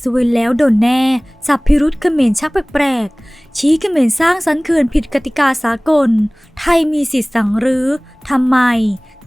ซวยแล้วโดนแน่จับพิรุษเขมรชักแปลกๆ ชี้เขมรสร้างสันเขื่อนผิดกติกาสากล ไทยมีสิทธิ์สั่งรื้อทำไม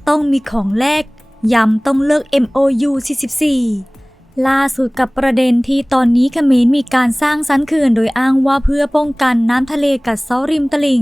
ต้องมีของแลกย้ำต้องเลิก MOU 44 ล่าสุดกับประเด็นที่ตอนนี้เขมรมีการสร้างสันเขื่อนโดยอ้างว่าเพื่อป้องกันน้ำทะเลกัดเซาะริมตลิ่ง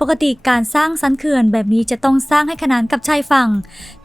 ปกติการสร้างสันเขื่อนแบบนี้จะต้องสร้างให้ขนานกับชายฝั่ง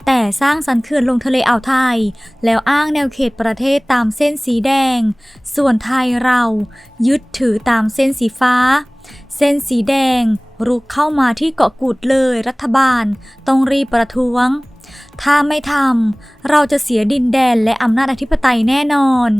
แต่สร้างสันเขื่อนลงทะเลอ่าวไทย แล้วอ้างแนวเขตประเทศตามเส้นสีแดง ส่วนไทยเรายึดถือตามเส้นสีฟ้า เส้นสีแดงรุกเข้ามาที่เกาะกูดเลยรัฐบาล ต้องรีบประท้วง ถ้าไม่ทำเราจะเสียดินแดนและอำนาจอธิปไตยแน่นอน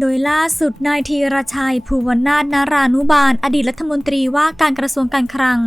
โดยล่าสุดนายธีรชัย ภูวนาถนารานุบาล อดีตรัฐมนตรีว่าการกระทรวงการคลัง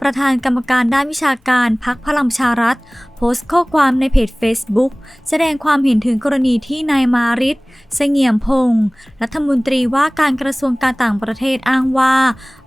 ประธานกรรมการด้านวิชาการพักพลังชารัฐ โพสต์ข้อความในเพจ Facebook แสดงความเห็นถึงกรณีที่นายมาริศเสงี่ยมพงศ์รัฐมนตรีว่าการกระทรวงการต่างประเทศอ้างว่า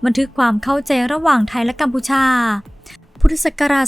บันทึกความเข้าใจระหว่างไทยและกัมพูชา พุทธศักราช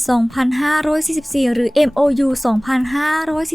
2544 หรือ MOU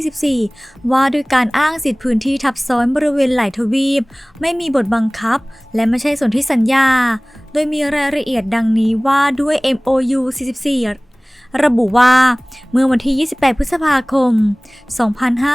2544 ว่าด้วยการอ้างสิทธิพื้นที่ทับซ้อนบริเวณไหลทวีป ไม่มีบทบังคับ และไม่ใช่ส่วนที่สัญญา โดยมีรายละเอียดดังนี้ว่าด้วย MOU 44 ระบุว่า เมื่อวันที่ 28 พฤษภาคม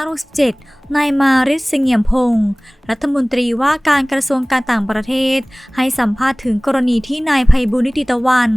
2567 นายมาริศเสงี่ยมพงศ์รัฐมนตรีว่าการกระทรวงการต่างประเทศ ให้สัมภาษณ์ถึงกรณีที่นายไพบุญนิติตะวัน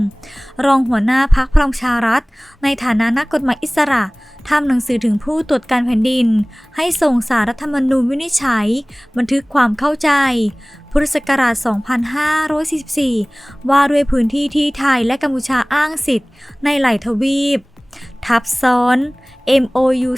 รองหัวหน้าพักพลังชารัฐ ในฐานะนักกฎหมายอิสระทำหนังสือถึงผู้ตรวจการแผ่นดิน ให้ส่งสารรัฐธรรมนูญวินิจฉัย บันทึกความเข้าใจพุทธศักราช 2544 ว่าด้วยพื้นที่ที่ไทยและกัมพูชาอ้างสิทธิ์ในไหลทวีป ทับซ้อน MOU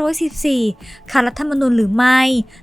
2514ขัดรัฐธรรมนูญหรือไม่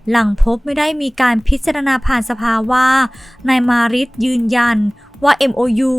หลังพบไม่ได้มีการพิจารณาผ่านสภาว่านายมาริสยืนยันว่า MOU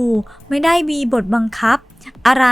ไม่ได้มีบทบังคับ อะไร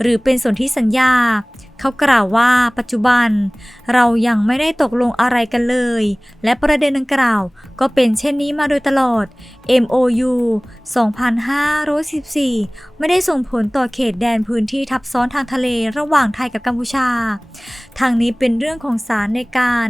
หรือเป็นส่วนที่สัญญา เขากล่าวว่าปัจจุบัน เรายังไม่ได้ตกลงอะไรกันเลย และประเด็นดังกล่าว ก็เป็นเช่นนี้มาโดยตลอด MOU 2514 ไม่ได้ส่งผลต่อเขตแดนพื้นที่ทับซ้อนทางทะเลระหว่างไทยกับกัมพูชา ทางนี้เป็นเรื่องของศาลในการ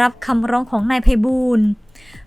รับคำร้องของนายไพบูล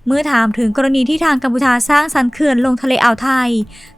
เมื่อถามถึงกรณีที่ทางกัมพูชาสร้างสันเขื่อนลงทะเลอ่าวไทย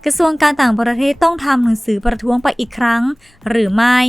กระทรวงการต่างประเทศต้องทำหนังสือประท้วงไปอีกครั้ง หรือไม่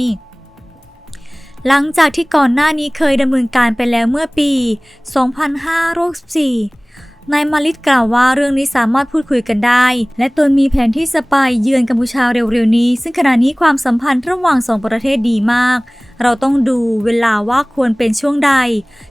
หลังจากที่ก่อนหน้านี้เคยดำเนินการไปแล้วเมื่อปี 2564นายมาลิตกล่าวว่าเรื่องนี้สามารถพูดคุยกันได้ และตนมีแผนที่จะไปเยือนกัมพูชาเร็วๆนี้ ซึ่งขณะนี้ความสัมพันธ์ระหว่างสองประเทศดีมาก เราต้องดูเวลาว่าควรเป็นช่วงใด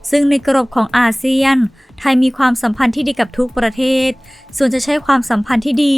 ซึ่งในกรอบของอาเซียน ไทยมีความสัมพันธ์ที่ดีกับทุกประเทศ ส่วนจะใช้ความสัมพันธ์ที่ดี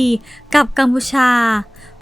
กับกัมพูชา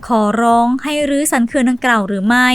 ขอร้องให้รื้อสันเขื่อนดังกล่าวหรือไม่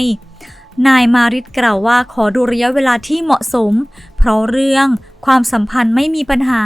นายมาริตกล่าวว่าขอดูระยะเวลาที่เหมาะสม เพราะเรื่องความสัมพันธ์ไม่มีปัญหา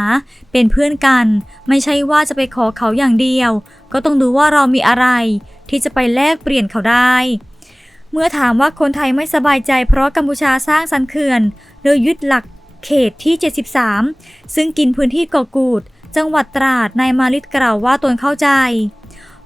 เป็นเพื่อนกัน ไม่ใช่ว่าจะไปขอเขาอย่างเดียว ก็ต้องดูว่าเรามีอะไร ที่จะไปแลกเปลี่ยนเขาได้ เมื่อถามว่าคนไทยไม่สบายใจ เพราะกัมพูชาสร้างสันเขื่อนโดยยึดหลักเขตที่ 73 ซึ่งกินพื้นที่เกาะกูด จังหวัดตราดนายมาริตกล่าวว่าตนเข้าใจ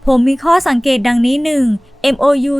ผมมีข้อสังเกตดังนี้ 1. MOU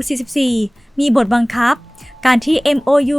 44 มีบทบังคับ การที่ MOU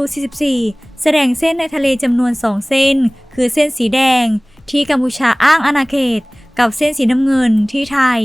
44 แสดงเส้นในทะเลจำนวน 2 เส้น คือเส้นสีแดง ที่กัมพูชาอ้างอาณาเขต กับเส้นสีน้ำเงินที่ไทย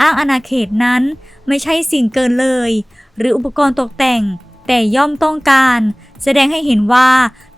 อ้างอาณาเขตนั้นไม่ใช่สิ่งเกินเลย หรืออุปกรณ์ตกแต่ง แต่ย่อมต้องการ แสดงให้เห็นว่า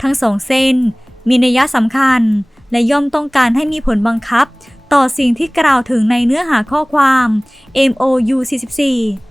ทั้งสองเส้น มีนัยสำคัญ และย่อมต้องการให้มีผลบังคับ ต่อสิ่งที่กล่าวถึงในเนื้อหาข้อความ MOU 44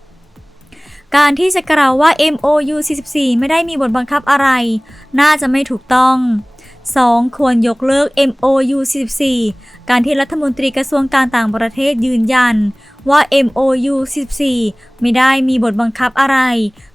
การที่จะกล่าวว่า MOU 44 ไม่ได้มีบทบังคับอะไร น่าจะไม่ถูกต้อง 2. ควรยกเลิก MOU 44 การที่รัฐมนตรีกระทรวงการต่างประเทศยืนยัน ว่า MOU 44 ไม่ได้มีบทบังคับอะไร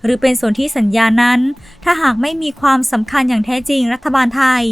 หรือเป็นส่วนที่สัญญานั้น ถ้าหากไม่มีความสำคัญอย่างแท้จริงรัฐบาลไทย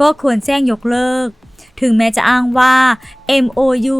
ก็ควรแจ้งยกเลิก ถึงแม้จะอ้างว่า MOU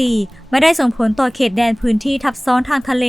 14 ไม่ได้ส่งผลต่อเขตแดนพื้นที่ทับซ้อนทางทะเล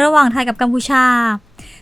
ระหว่างไทยกับกัมพูชา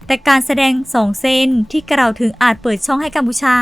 แต่การแสดงสองเส้นที่กล่าวถึงอาจเปิดช่องให้กัมพูชา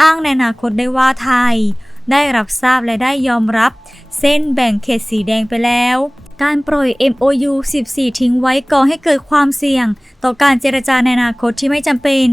อ้างในอนาคตได้ว่าไทย ได้รับทราบและได้ยอมรับ เส้นแบ่งเขตสีแดงไปแล้ว การปล่อย MOU 14 ทิ้งไว้ก่อให้เกิดความเสี่ยง ต่อการเจรจาในอนาคตที่ไม่จำเป็น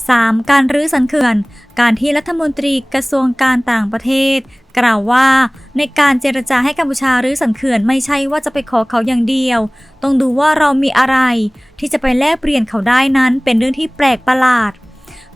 3. การรื้อสันเขื่อน การที่รัฐมนตรีกระทรวงการต่างประเทศ กล่าวว่า ในการเจรจาให้กัมพูชารื้อสันเขื่อนไม่ใช่ว่าจะไปขอเขาอย่างเดียว ต้องดูว่าเรามีอะไร ที่จะไปแลกเปลี่ยนเขาได้นั้นเป็นเรื่องที่แปลกประหลาด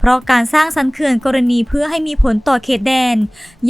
เพราะการสร้างสันเขื่อนกรณีเพื่อให้มีผลต่อเขตแดน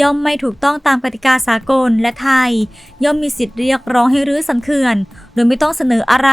ย่อมไม่ถูกต้องตามกติกาสากลและไทย ย่อมมีสิทธิ์เรียกร้องให้รื้อสันเขื่อน โดยไม่ต้องเสนออะไร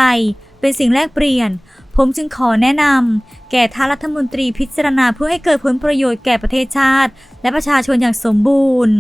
เป็นสิ่งแลกเปลี่ยน ผมจึงขอแนะนำแก่ท่านรัฐมนตรีพิจารณาเพื่อให้เกิดผลประโยชน์แก่ประเทศชาติ และประชาชนอย่างสมบูรณ์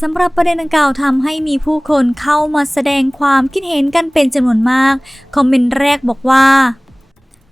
สำหรับประเด็นดังกล่าวทำให้มีผู้คนเข้ามาแสดงความคิดเห็นกันเป็นจำนวนมาก คอมเมนต์แรกบอกว่า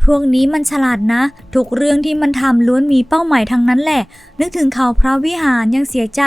พวกนี้มันฉลาดนะ ทุกเรื่องที่มันทำล้วนมีเป้าหมายทั้งนั้นแหละ นึกถึงเขาพระวิหารยังเสียใจ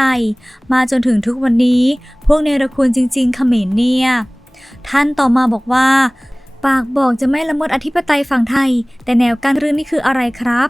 มาจนถึงทุกวันนี้ พวกเนรคุณจริง ๆ เขมรเนี่ย ท่านต่อมาบอกว่า ปากบอกจะไม่ละเมิดอธิปไตยฝั่งไทย แต่แนวการเรื้อนี่คืออะไรครับ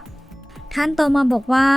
ท่านต่อมาบอกว่า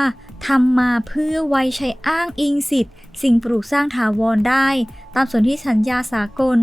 ทำมาเพื่อไว้ใช้อ้างอิงสิทธิ์ สิ่งปลูกสร้างถาวรได้ ตามส่วนที่สัญญาสากล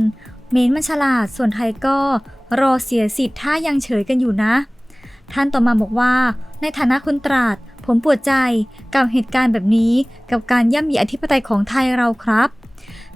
เมนมันฉลาดส่วนไทยก็ รอเสียสิทธิ์ถ้ายังเฉยกันอยู่นะ ท่านต่อมาบอกว่า ในฐานะคนตราด ผมปวดใจกับเหตุการณ์แบบนี้ กับการย่ำยีอธิปไตยของไทยเราครับ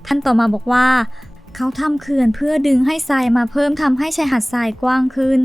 ท่านต่อมาบอกว่า เขาทำเขื่อนเพื่อดึงให้ทรายมาเพิ่มทำให้ชายหาดทรายกว้างขึ้น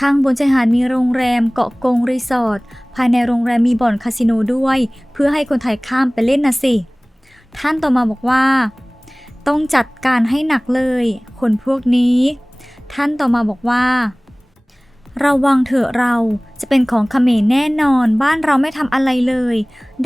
ข้างบนชายหาดมีโรงแรมเกาะกงรีสอร์ทภายในโรงแรมมีบ่อนคาสิโนด้วย เพื่อให้คนไทยข้ามไปเล่นนะสิ ท่านต่อมาบอกว่า ต้องจัดการให้หนักเลย คนพวกนี้ ท่านต่อมาบอกว่า ระวังเถอะเราจะเป็นของเขมรแน่นอน บ้านเราไม่ทำอะไรเลย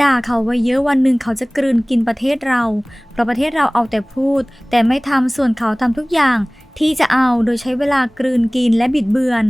ด่าเขาไว้เยอะวันหนึ่งเขาจะกลืนกินประเทศเรา เพราะประเทศเราเอาแต่พูด แต่ไม่ทำส่วนเขาทำทุกอย่าง ที่จะเอาโดยใช้เวลากลืนกินและบิดเบือน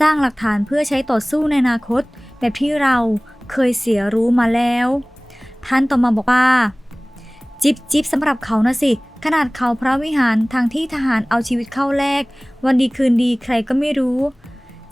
สร้างหลักฐานเพื่อใช้ต่อสู้ในอนาคต แบบที่เราเคยเสียรู้มาแล้ว ท่านต่อมาบอกว่า จิบจิบสำหรับเขานะสิ ขนาดเขาพระวิหารทางที่ทหารเอาชีวิตเข้าแลกวันดีคืนดีใครก็ไม่รู้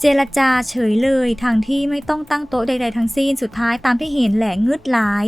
เจรจาเฉยเลยทางที่ไม่ต้องตั้งโต๊ะใด ๆ ทั้งสิ้นสุดท้ายตามที่เห็นแหละงืดหลาย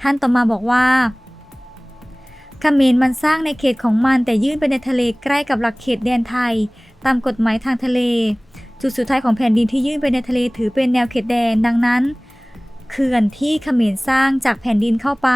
ท่านต่อมาบอกว่าเขมรมันสร้างในเขตของมันแต่ยื่นไปในทะเลใกล้กับหลักเขตแดนไทย ตามกฎหมายทางทะเล จุดสุดท้ายของแผ่นดินที่ยื่นไปในทะเลถือเป็นแนวเขตแดนดังนั้น เขื่อนที่เขมรสร้างจากแผ่นดินเข้าไป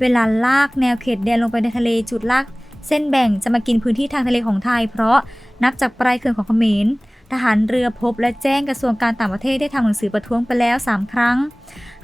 เวลาลากแนวเขตแดนลงไปในทะเลจุดลากเส้นแบ่งจะมากินพื้นที่ทางทะเลของไทย เพราะนับจากปลายเขื่อนของเขมรทหารเรือพบและแจ้งกระทรวงการต่างประเทศได้ทำหนังสือประท้วงไปแล้ว 3 ครั้ง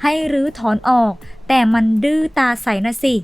ให้รื้อถอนออก แต่มันดื้อตาใสนะสิ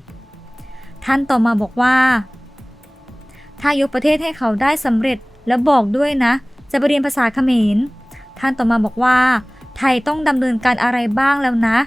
ท่านต่อมาบอกว่า ถ้ายกประเทศให้เขาได้สำเร็จแล้วบอกด้วยนะ จะไปเรียนภาษาเขมร ท่านต่อมาบอกว่า ไทยต้องดำเนินการอะไรบ้างแล้วนะ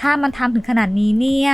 ถ้ามันทำถึงขนาดนี้เนี่ย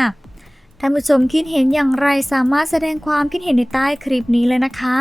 ท่านผู้ชมคิดเห็นอย่างไรสามารถแสดงความคิดเห็นในใต้คลิปนี้เลยนะคะ